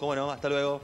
cómo no, hasta luego.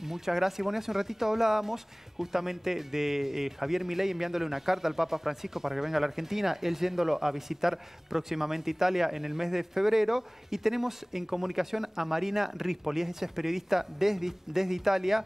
Muchas gracias. Bueno, hace un ratito hablábamos justamente de eh, Javier Milei enviándole una carta al Papa Francisco para que venga a la Argentina, él yéndolo a visitar próximamente Italia en el mes de febrero. Y tenemos en comunicación a Marina Rispoli, ella es periodista desde, desde Italia,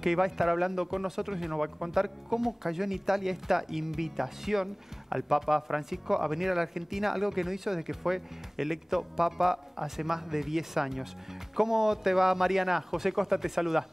que va a estar hablando con nosotros y nos va a contar cómo cayó en Italia esta invitación al Papa Francisco a venir a la Argentina, algo que no hizo desde que fue electo Papa hace más de 10 años. ¿Cómo te va, Mariana? José Costa te saluda.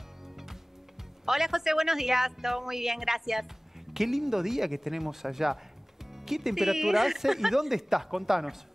Hola, José, buenos días. Todo muy bien, gracias. Qué lindo día que tenemos allá. ¿Qué temperatura hace y dónde estás? Contanos.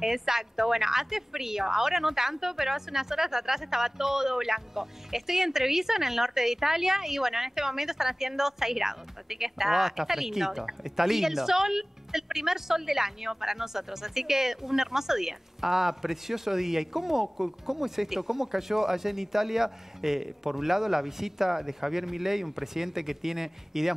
Exacto, bueno, hace frío, ahora no tanto, pero hace unas horas atrás estaba todo blanco. Estoy en Treviso, en el norte de Italia, y bueno, en este momento están haciendo 6 grados, así que está, ah, lindo. Está lindo. Y el sol el primer sol del año para nosotros, así que un hermoso día. Ah, precioso día. ¿Y cómo, cómo es esto? ¿Cómo cayó allá en Italia, eh, por un lado, la visita de Javier Milei, un presidente que tiene ideas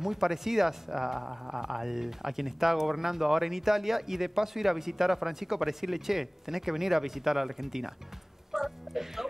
muy parecidas a, quien está gobernando ahora en Italia, y de paso ir a visitar a Francisco para decirle, che, tenés que venir a visitar a la Argentina?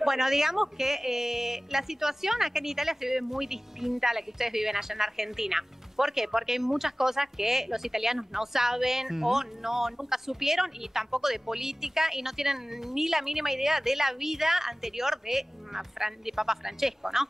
Bueno, digamos que eh, la situación acá en Italia se vive muy distinta a la que ustedes viven allá en Argentina. ¿Por qué? Porque hay muchas cosas que los italianos no saben o no nunca supieron y tampoco de política y no tienen ni la mínima idea de la vida anterior de, mm, de Papa Francesco, ¿no?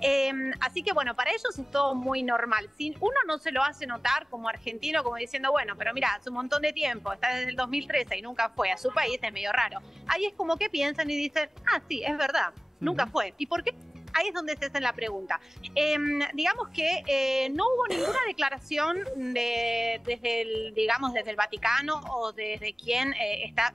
Em, así que bueno, para ellos es todo muy normal. Si uno no se lo hace notar como argentino, como diciendo, bueno, pero mira, hace un montón de tiempo, está desde el 2013 y nunca fue a su país, es medio raro. Ahí es como que piensan y dicen, ah, sí, es verdad, nunca fue. ¿Y por qué ahí es donde se hace la pregunta. Em, digamos que eh, no hubo ninguna declaración de, desde el, digamos, desde el Vaticano o desde quien eh, está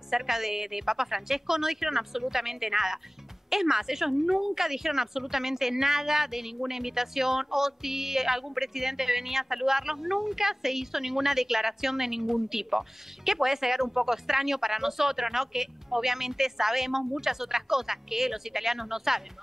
cerca de, de Papa Francesco, no dijeron absolutamente nada. Es más, ellos nunca dijeron absolutamente nada de ninguna invitación o si algún presidente venía a saludarlos, nunca se hizo ninguna declaración de ningún tipo, que puede ser un poco extraño para nosotros, ¿no? Que obviamente sabemos muchas otras cosas que los italianos no saben.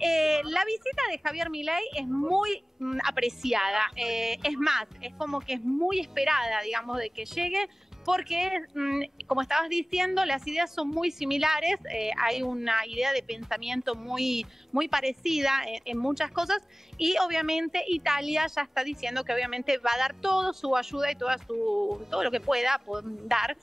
Eh, la visita de Javier Milei es muy mm, apreciada. Eh, es más, es como que es muy esperada, digamos, de que llegue porque, mm, como estabas diciendo, las ideas son muy similares, eh, hay una idea de pensamiento muy, muy parecida en, muchas cosas y obviamente Italia ya está diciendo que obviamente va a dar toda su ayuda y toda su, todo lo que pueda dar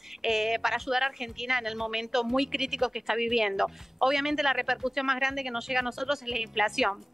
para ayudar a Argentina en el momento muy crítico que está viviendo. Obviamente la repercusión más grande que nos llega a nosotros es la inflación.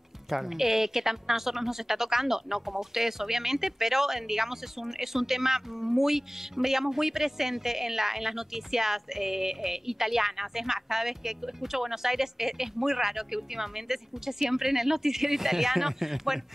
Eh, que también a nosotros nos está tocando, no como a ustedes obviamente, pero eh, digamos es un, es un tema muy, digamos, muy presente en, la, en las noticias eh, italianas. Es más, cada vez que escucho Buenos Aires es, muy raro que últimamente se escuche siempre en el noticiero italiano Buenos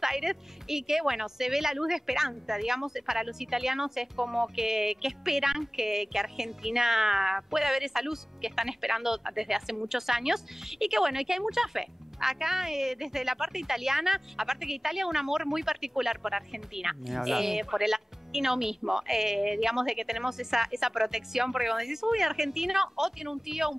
Aires y que bueno, se ve la luz de esperanza, digamos, para los italianos es como que, que esperan que, que, Argentina pueda ver esa luz que están esperando desde hace muchos años y que bueno, y que hay mucha fe, acá eh, desde la parte italiana, aparte que Italia un amor muy particular por Argentina, eh, por el argentino mismo, eh, digamos de que tenemos esa, esa protección, porque cuando dices, uy, argentino, o tiene un tío, un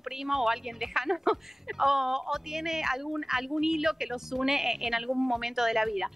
primo o alguien lejano, o, tiene algún, algún hilo que los une en algún momento de la vida.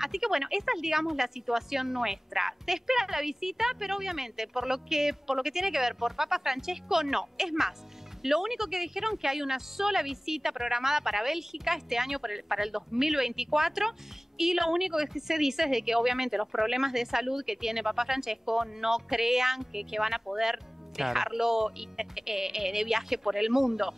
así que bueno, esa es digamos la situación nuestra. Te espera la visita, pero obviamente por lo que, por lo que tiene que ver por Papa Francesco, no. Es más, lo único que dijeron que hay una sola visita programada para Bélgica este año para el, 2024 y lo único que se dice es de que obviamente los problemas de salud que tiene Papa Francesco no crean que, van a poder dejarlo eh, eh, de viaje por el mundo.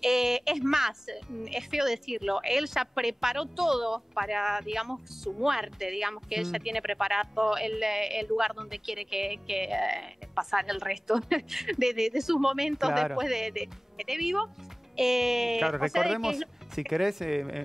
Eh, es más, es feo decirlo, él ya preparó todo para, digamos, su muerte, digamos que él ya mm. tiene preparado el, lugar donde quiere que, eh, pasar el resto de, sus momentos después de, de, vivo. Eh, claro, recordemos, si querés,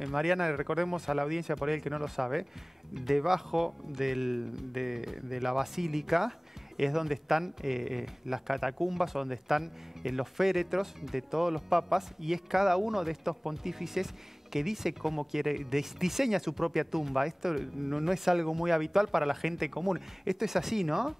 Mariana, recordemos a la audiencia por ahí el que no lo sabe, debajo de la basílica es donde están eh, eh, las catacumbas, donde están eh, los féretros de todos los papas, y es cada uno de estos pontífices que dice cómo quiere, diseña su propia tumba. Esto no, es algo muy habitual para la gente común. Esto es así, ¿no?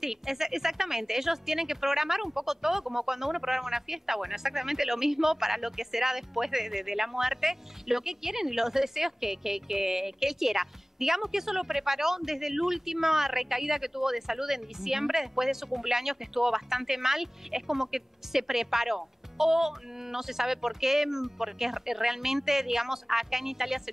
Sí, exactamente. Ellos tienen que programar un poco todo, como cuando uno programa una fiesta. Bueno, exactamente lo mismo para lo que será después de, la muerte, lo que quieren y los deseos que, que él quiera. Digamos que eso lo preparó desde la última recaída que tuvo de salud en diciembre, después de su cumpleaños que estuvo bastante mal, es como que se preparó. o no se sabe por qué, porque realmente, digamos, acá en Italia se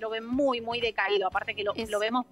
lo ve muy, muy decaído, aparte que lo, lo vemos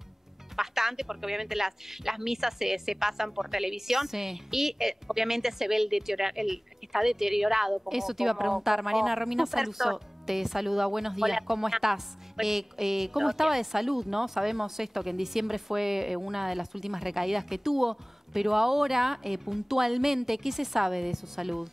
bastante, porque obviamente las, las misas se, se pasan por televisión y eh, obviamente se ve el, deterioro, el está deteriorado. Eso te iba a preguntar, Mariana Romina Saluso. Te saluda, buenos días, ¿cómo estás? Eh, eh, ¿Cómo estaba de salud? no Sabemos esto, que en diciembre fue una de las últimas recaídas que tuvo, pero ahora, puntualmente, ¿qué se sabe de su salud?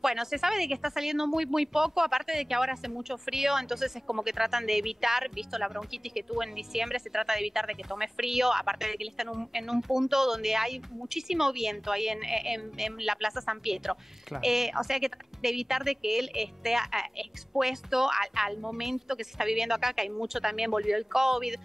Bueno, se sabe de que está saliendo muy, muy poco, aparte de que ahora hace mucho frío, entonces es como que tratan de evitar, visto la bronquitis que tuvo en diciembre, se trata de evitar de que tome frío, aparte de que él está en un, punto donde hay muchísimo viento ahí en, la Plaza San Pietro. Eh, o sea que de evitar de que él esté eh, expuesto al, momento que se está viviendo acá, que hay mucho también, volvió el COVID,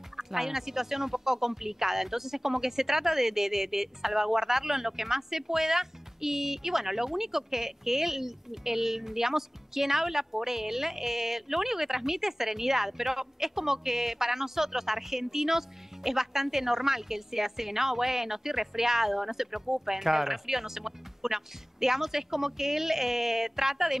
hay una situación un poco complicada, entonces es como que se trata de salvaguardarlo en lo que más se pueda y, bueno, lo único que, él, el, digamos, quien habla por él, eh, lo único que transmite es serenidad, pero es como que para nosotros, argentinos, es bastante normal que él sea así, ¿no? Bueno, estoy resfriado, no se preocupen, el resfrío no se muere uno. Digamos, es como que él eh, trata de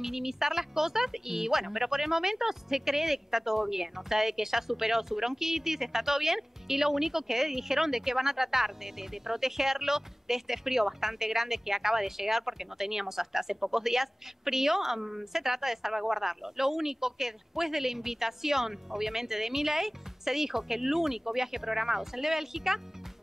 minimizar las cosas y bueno, pero por el momento se cree de que está todo bien, o sea, de que ya superó su bronquitis, está todo bien y lo único que dijeron de que van a tratar de, de protegerlo de este frío bastante grande que acaba de llegar porque no teníamos hasta hace pocos días frío, um, se trata de salvaguardarlo. Lo único que después de la invitación, obviamente, de Miley, se dijo que el único viaje programado es el de Bélgica,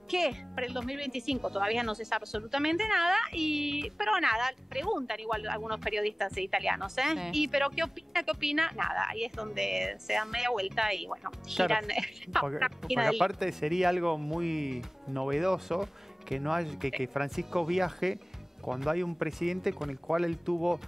que para el 2025 todavía no se sabe absolutamente nada, y, pero nada, preguntan igual algunos periodistas italianos, ¿eh? Y, pero ¿qué opina? ¿Qué opina? Nada, ahí es donde se dan media vuelta y bueno, giran. porque, aparte sería algo muy novedoso que, no hay, que, que Francisco viaje cuando hay un presidente con el cual él tuvo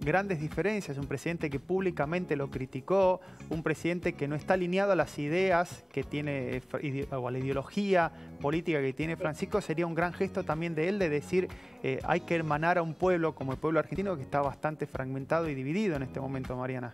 grandes diferencias, un presidente que públicamente lo criticó, un presidente que no está alineado a las ideas que tiene o a la ideología política que tiene Francisco, sería un gran gesto también de él de decir eh, hay que hermanar a un pueblo como el pueblo argentino que está bastante fragmentado y dividido en este momento, Mariana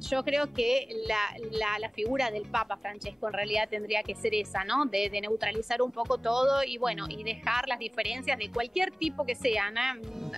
yo creo que la, figura del Papa Francesco en realidad tendría que ser esa, ¿no? De, neutralizar un poco todo y bueno, y dejar las diferencias de cualquier tipo que sean.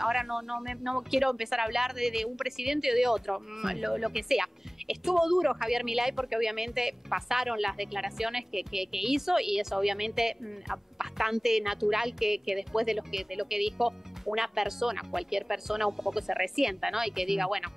Ahora no, no, no quiero empezar a hablar de, un presidente o de otro, mm, lo, que sea. Estuvo duro Javier Milei porque obviamente pasaron las declaraciones que, hizo y es obviamente mm, bastante natural que, después de lo que, de lo que dijo una persona, cualquier persona un poco se resienta, ¿no? Y que diga, bueno,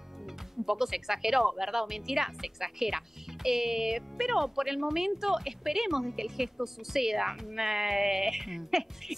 un poco se exageró, ¿verdad o mentira? Se exagera. Eh, pero por el momento esperemos de que el gesto suceda. Eh, mm.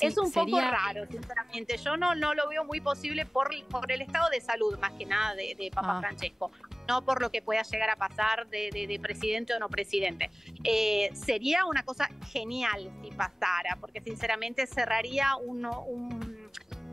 es un poco raro, sinceramente. Yo no, no lo veo muy posible por, por el estado de salud, más que nada, de, de Papa ah. Francesco. No por lo que pueda llegar a pasar de, presidente o no presidente. Eh, sería una cosa genial si pasara, porque sinceramente cerraría uno, un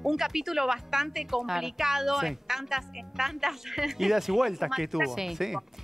un capítulo bastante complicado en tantas, en tantas idas y vueltas que tuvo. Sí,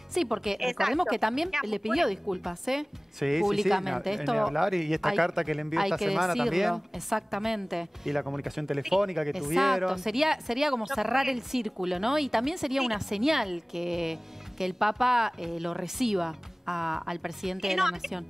sí. porque recordemos que también le pidió disculpas, ¿eh? Sí, Públicamente. Sí, Esto hablar y, esta carta que le envió esta semana también. Exactamente. Y la comunicación telefónica que tuvieron. Exacto, sería, sería como cerrar el círculo, ¿no? Y también sería una señal que, que el Papa eh, lo reciba al presidente de la Nación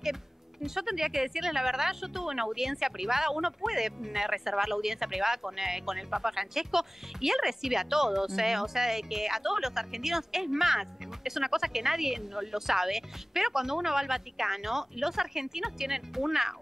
yo tendría que decirles la verdad, yo tuve una audiencia privada, uno puede mm, eh, reservar la audiencia privada con, eh, con el Papa Francesco y él recibe a todos, eh, o sea, de que a todos los argentinos, es más, es una cosa que nadie lo sabe, pero cuando uno va al Vaticano, los argentinos tienen una,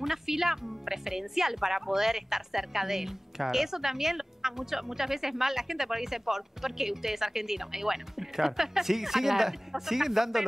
una fila preferencial para poder estar cerca de él. Que eso también da mucho, muchas veces mal la gente porque dice, ¿por, ¿por qué usted es argentino? Y bueno. siguen, dando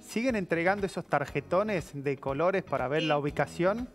siguen entregando esos tarjetones de colores para ver la ubicación.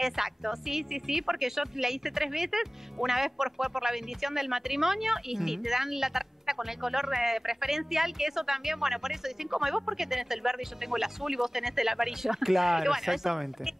Exacto, sí, sí, sí, porque yo la hice tres veces, una vez por, fue por la bendición del matrimonio y sí, te dan la tarjeta con el color eh, preferencial, que eso también, bueno, por eso dicen, como, ¿y vos por qué tenés el verde y yo tengo el azul y vos tenés el amarillo? Claro, exactamente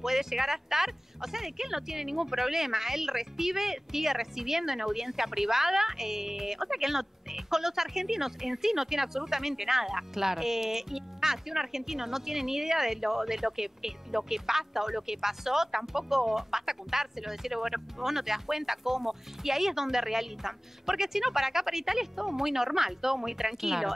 puede llegar a estar, o sea, de que él no tiene ningún problema, él recibe, sigue recibiendo en audiencia privada, eh, o sea que él no, eh, con los argentinos en sí no tiene absolutamente nada. Claro. Eh, y ah, si un argentino no tiene ni idea de lo, de lo que lo que pasa o lo que pasó, tampoco basta contárselo, decir, bueno, vos no te das cuenta cómo, y ahí es donde realizan. Porque si no, para acá, para Italia es todo muy normal, todo muy tranquilo.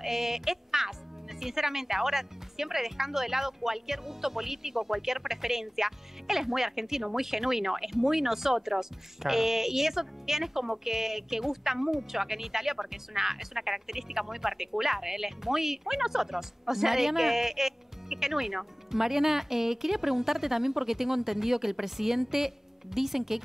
es más, sinceramente, ahora siempre dejando de lado cualquier gusto político, cualquier preferencia, él es muy argentino, muy genuino, es muy nosotros. Eh, y eso también es como que, gusta mucho acá en Italia porque es una, es una característica muy particular. Él es muy, muy nosotros. O sea, que es, genuino. Mariana, eh, quería preguntarte también porque tengo entendido que el presidente dicen que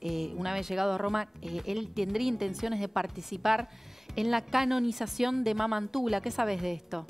eh, una vez llegado a Roma, él tendría intenciones de participar en la canonización de Mamantula. ¿Qué sabes de esto?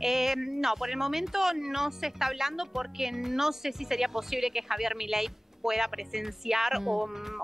Eh, no, por el momento no se está hablando porque no sé si sería posible que Javier Milei pueda presenciar mm.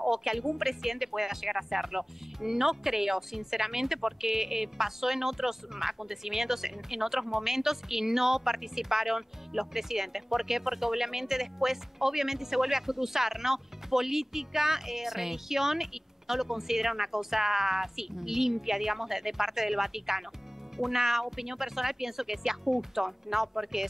o, que algún presidente pueda llegar a hacerlo. No creo, sinceramente, porque eh, pasó en otros acontecimientos, en, otros momentos y no participaron los presidentes. ¿Por qué? Porque obviamente después, obviamente se vuelve a cruzar, ¿no? Política, eh, religión y no lo considera una cosa así, mm. limpia, digamos, de, parte del Vaticano una opinión personal pienso que sea justo, ¿no? Porque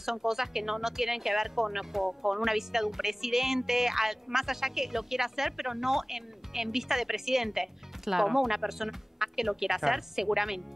son cosas que no, no tienen que ver con, con, una visita de un presidente, más allá que lo quiera hacer, pero no en, vista de presidente, como una persona que lo quiera hacer, seguramente.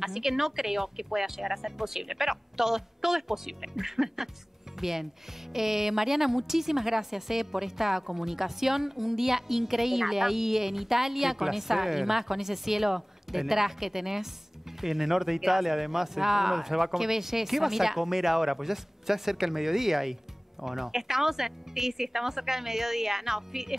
Así que no creo que pueda llegar a ser posible, pero todo, todo es posible. Bien. Eh, Mariana, muchísimas gracias eh, por esta comunicación. Un día increíble ahí en Italia, con esa y más, con ese cielo detrás que tenés. En el norte de Italia, además, ah, se va a comer. Qué belleza. ¿Qué vas a comer ahora? Pues ya es, cerca del mediodía ahí. ¿O no? Estamos en, sí, sí, estamos cerca del mediodía. No, eh,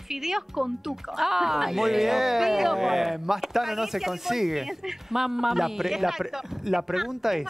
fideos con tuco. Muy bien. Más tarde no se consigue. Mamma mía. la pregunta es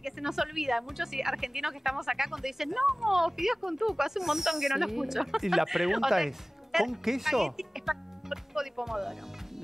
que, se nos olvida. Muchos argentinos que estamos acá cuando dicen, no, fideos con tuco, hace un montón que no lo escucho. Y la pregunta es, ¿con queso?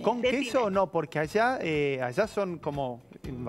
¿Con queso o no? Porque allá, eh, allá son como,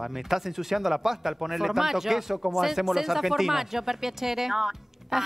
me estás ensuciando la pasta al ponerle tanto queso como hacemos los argentinos. Formaggio per piacere. No,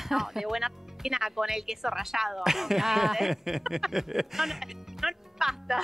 no, de buena con el queso rallado. Ah. no, no, no, pasta.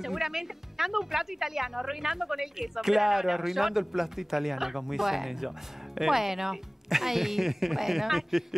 seguramente arruinando un plato italiano, arruinando con el queso. Claro, arruinando el plato italiano, como dicen bueno, ellos. Eh, bueno, ahí, bueno,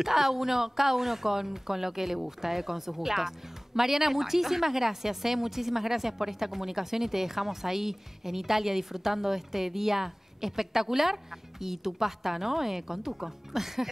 cada uno, cada uno con, con lo que le gusta, eh, con sus gustos. Mariana, muchísimas gracias, eh, muchísimas gracias por esta comunicación y te dejamos ahí en Italia disfrutando de este día espectacular y tu pasta, ¿no? Eh, con tuco.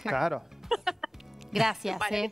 Claro. Gracias. eh.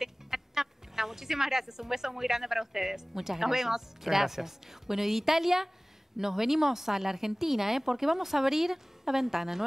Muchísimas gracias. Un beso muy grande para ustedes. Muchas gracias. Nos vemos. Gracias. Bueno, y de Italia nos venimos a la Argentina, ¿eh? porque vamos a abrir la ventana. ¿no?